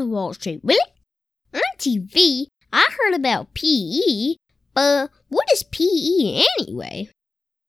about Wall Street, Willie? On TV, I heard about PE, but what is PE anyway?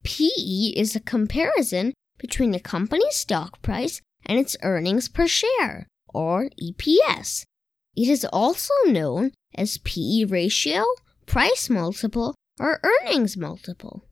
PE is a comparison between a company's stock price and its earnings per share, or EPS. It is also known as PE ratio, price multiple, or earnings multiple.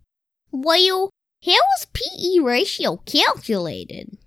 Well, how is PE ratio calculated?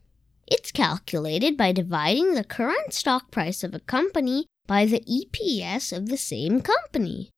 It's calculated by dividing the current stock price of a company by the EPS of the same company.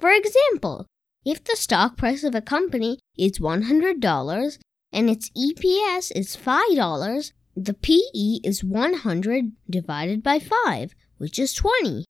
For example, if the stock price of a company is $100 and its EPS is $5, the PE is 100 divided by 5, which is 20.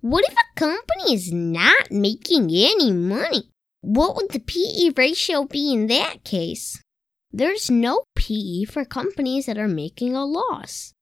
What if a company is not making any money? What would the PE ratio be in that case? There's no PE for companies that are making a loss.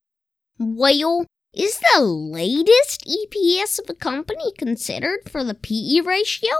Well, is the latest EPS of a company considered for the PE ratio?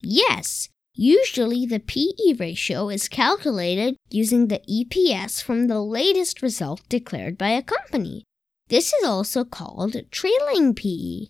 Yes, usually the PE ratio is calculated using the EPS from the latest result declared by a company. This is also called trailing PE.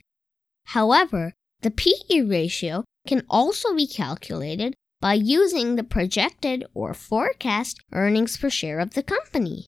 However, the PE ratio can also be calculated by using the projected or forecast earnings per share of the company.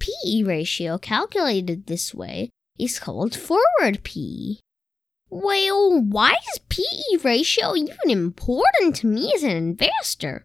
PE ratio calculated this way is called forward PE. Well, why is PE ratio even important to me as an investor?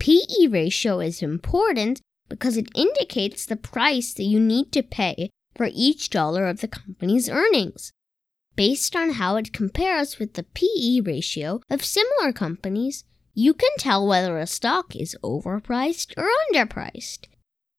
PE ratio is important because it indicates the price that you need to pay for each dollar of the company's earnings. Based on how it compares with the PE ratio of similar companies, you can tell whether a stock is overpriced or underpriced.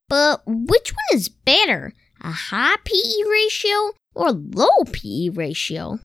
But which one is better, a high PE ratio or low PE ratio?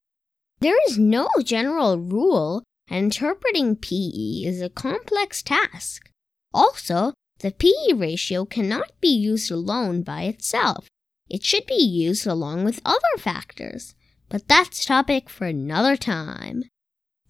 There is no general rule, and interpreting PE is a complex task. Also, the PE ratio cannot be used alone by itself. It should be used along with other factors, but that's topic for another time.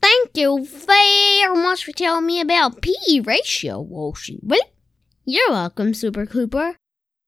Thank you very much for telling me about PE ratio, Walshy. You're welcome, Super Cooper.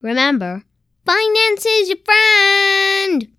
Remember, finance is your friend!